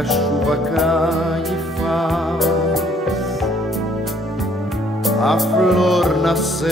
a chuva cai e faz a flor nascer.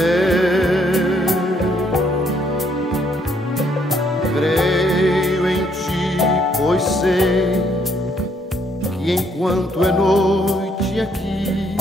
Creio em ti, pois sei que enquanto é noite aqui,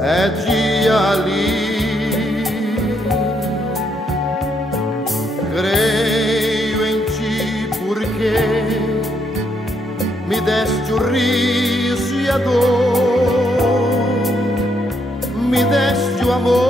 é dia ali. Creio em ti porque me deste o riso e a dor, me deste o amor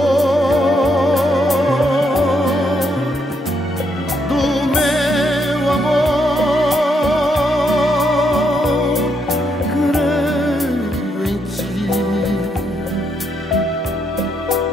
do meu amor. Creio em ti,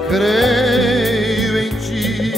creio em ti.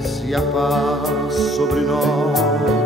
Se a paz sobre nós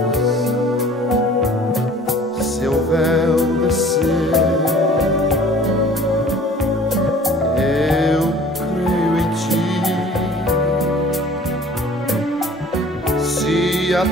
ti. Se a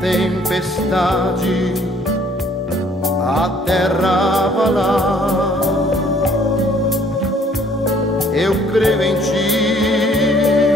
tempestade a terra abalar, eu creio em ti.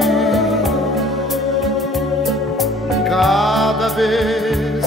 Cada vez